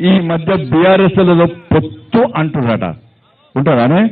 ఈ మధ్య బీఆర్ఎస్లలో పొత్తు అంటున్నారట. ఉంటుందానే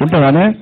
ఉంటుందానే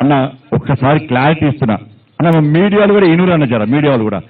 అన్న ఒక్కసారి క్లారిటీ ఇస్తున్నా. అన్న మీడియాలు కూడా ఇనురు అన్న జర మీడియాలు కూడా.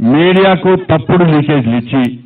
మీడియాకు తప్పుడు లీకేజ్లు ఇచ్చి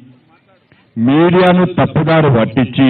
మీడియాను తప్పుదారు పట్టించి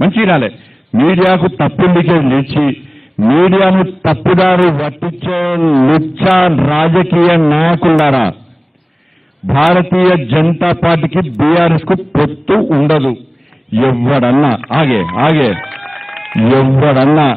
మంచి వినాలే మీడియాకు తప్పుడు లీకేజ్లు ఇచ్చి మీడియాను తప్పుదారు పట్టించే లుచ్చ రాజకీయ నాయకులారా? భారతీయ జనతా పార్టీకి బీఆర్ఎస్కు పొత్తు ఉండదు. ఎవడన్నా ఆగే ఆగే. ఎవడన్నా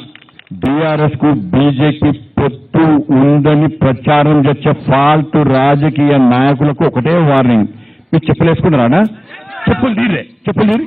బీఆర్ఎస్కు బీజేపీ పొత్తు ఉందని ప్రచారం చేసే ఫాల్తు రాజకీయ నాయకులకు ఒకటే వార్నింగ్. మీరు చెప్పులు వేసుకున్నారా చెప్పులు తీరే చెప్పులు తీరి.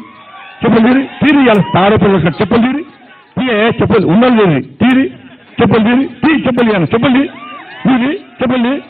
చెప్పులు తీరి తీరి ఇలా తారే చెప్పులు తీరి. తీయే చెప్పులు ఉన్నది తీరి తీరి. చెప్పులు తీరి తీ చెప్పులు తీయను చెప్పులు తీరి తీరి చెప్పులు తీరి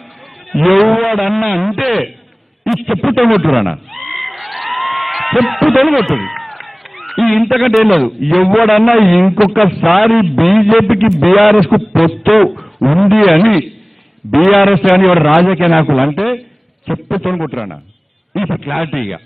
ఎవడన్నా అంటే ఈ చెప్పుతో కొట్టురానా చెప్పుతో కొట్టుడు. ఈ ఇంతకంటే ఏం లేదు. ఎవడన్నా ఇంకొకసారి బీజేపీకి బీఆర్ఎస్కు పొత్తు ఉంది అని బీఆర్ఎస్ అని ఎవరు రాజకీయ నాయకులు అంటే చెప్పుతో కొట్టురానా ఇది క్లారిటీగా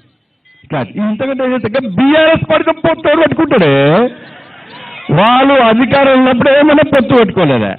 క్లారిటీ. ఇంతకంటే ఏం బీఆర్ఎస్ పడితే పొత్తు పెట్టుకుంటాడే? వాళ్ళు అధికారం ఉన్నప్పుడు ఏమైనా పొత్తు పెట్టుకోలేదా?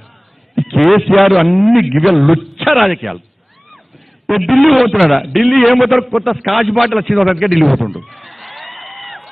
కేసీఆర్ అన్ని గిగ లుచ్చ రాజకీయాలు. ఢిల్లీ పోతున్నాడా? ఢిల్లీ ఏం పోతాడు? కొత్త స్కాచ్ బాటిల్ వచ్చింది అతనికి ఢిల్లీ పోతుండు.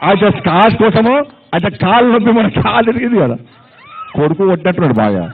అయితే స్కాచ్ కోసము అయితే కాలు నొప్పి మన కాలు తిరిగింది కదా. కొడుకు కొట్టినట్టున్నాడు బాగా.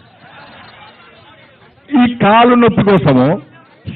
ఈ కాలు నొప్పి కోసము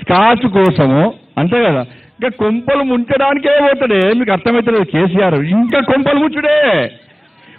స్కాచ్ కోసము అంతే కదా. ఇంకా కొంపలు ముంచడానికే పోతాడే. మీకు అర్థమవుతలేదు కేసీఆర్. ఇంకా కొంపలు ముంచుడే.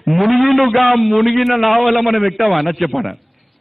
మునిగిలుగా మునిగిన నావల మనం ఎక్కుతామా? అన్న చెప్పానా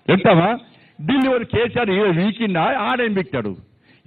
ఎక్కుతామా? ఢిల్లీ వాడు కేసీఆర్ ఏ వీకిందా ఆడేం బిక్తాడు?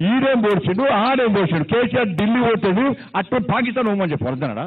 ఈడేం పోడ్చిండు ఆడేం పోడ్చిండు. కేసీఆర్ ఢిల్లీ పోతుంది అట్టే పాకిస్తాన్ పోమని చెప్పు అర్థనడా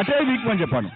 అటే వీక్మని చెప్పాను.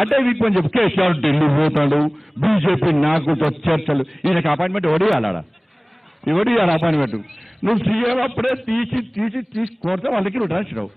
అటే వీక్మని చెప్పు కేసీఆర్ ఢిల్లీ పోతాడు బీజేపీ నాకు చర్చలు. ఈయనకి అపాయింట్మెంట్ ఎవడు ఇవ్వాలా ఎవడు ఇవ్వాలి అపాయింట్మెంట్ నువ్వు సీఎం అప్పుడే తీసి తీసి తీసి కోరితే వాళ్ళకి నువ్వు రాసినావు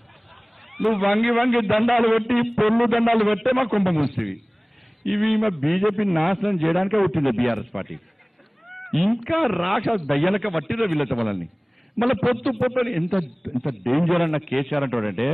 నువ్వు వంగి వంగి దండాలు పెట్టి పొల్లు దండాలు పెట్టే మా కుంభ మూసివి ఇవి మా బీజేపీ నాశనం చేయడానికే పుట్టింది బీఆర్ఎస్ పార్టీ. ఇంకా రాక దయ్యలక పట్టిన వీళ్ళతో వాళ్ళని. మళ్ళీ పొత్తు పొత్తు అని ఎంత ఎంత డేంజర్ అన్న కేసీఆర్ అంటాడంటే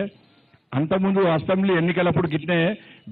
అంతకుముందు అసెంబ్లీ ఎన్నికలప్పుడు గిట్నే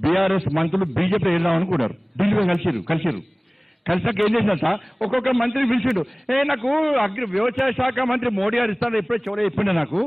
బీఆర్ఎస్ మంత్రులు బీజేపీ వెళ్దాం అనుకున్నారు. ఢిల్లీలో కలిసిరు కలిసిరు కలిసాక ఏం చేసినట్ట ఒక్కొక్క మంత్రి పిలిచిండు ఏ నాకు అగ్రి వ్యవసాయ శాఖ మంత్రి మోడీ గారు ఇస్తాను ఎప్పుడే చివరి చెప్పిండే నాకు.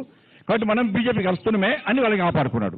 కాబట్టి మనం బీజేపీ కలుస్తున్నామే అని వాళ్ళకి ఆపాడుకున్నాడు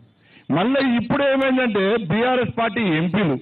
మళ్ళీ ఇప్పుడు ఏమైందంటే బీఆర్ఎస్ పార్టీ ఎంపీలు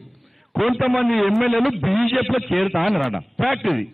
కొంతమంది ఎమ్మెల్యేలు బీజేపీలో చేరుతా అని రాడ ఫ్యాక్ట్ ఇది.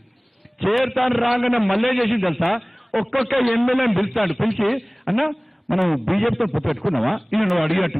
చేరుతాను రాగానే మళ్ళీ చేసింది తెలుసా? ఒక్కొక్క ఎమ్మెల్యేని పిలుస్తాడు. పిలిచి అన్న మనం బీజేపీతో పొత్తు పెట్టుకున్నావా? ఈయన నువ్వు అడిగినట్టు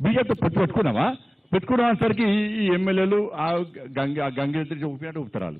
బీజేపీతో పొత్తు పెట్టుకున్నావా? పెట్టుకునేసరికి ఈ ఎమ్మెల్యేలు ఆ గంగ ఆ గంగేత్రి ఊపినట్టు ఊపుతారు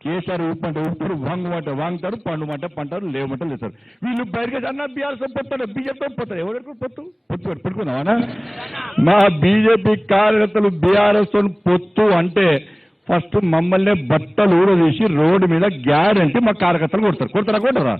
కేసీఆర్ ఊపంటే ఊపుతారు వాంగమంటే వాంగుతారు పండుమంటే పంటారు లేవమంట లేస్తారు వీళ్ళు బయటకు అన్న బీఆర్ఎస్ పొత్తాడు బీజేపీతో పొత్తాడు ఎవరు పొత్తు? పొత్తు పెట్టుకున్నావా మా బీజేపీ కార్యకర్తలు బీఆర్ఎస్ పొత్తు అంటే ఫస్ట్ మమ్మల్ని బట్టలు ఊడదీసి రోడ్డు మీద గ్యారంటీ మా కార్యకర్తలు కొడతారు. కొడతారా కొట్టరా?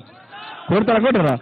కొడతారా కొట్టరా?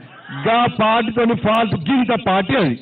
గా పార్టీతోని ఫాల్ట్ గింత పార్టీ అది.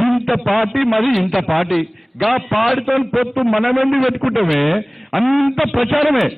గింత పార్టీ మరి ఇంత పార్టీ. గా పార్టీతో పొత్తు మనమెండి పెట్టుకుంటామే? అంత ప్రచారమే.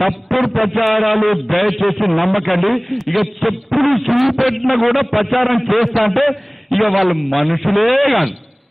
తప్పుడు ప్రచారాలు దయచేసి నమ్మకండి. ఇక చెప్పులు చూపెట్టినా కూడా ప్రచారం చేస్తా అంటే ఇక వాళ్ళు మనుషులే కాదు.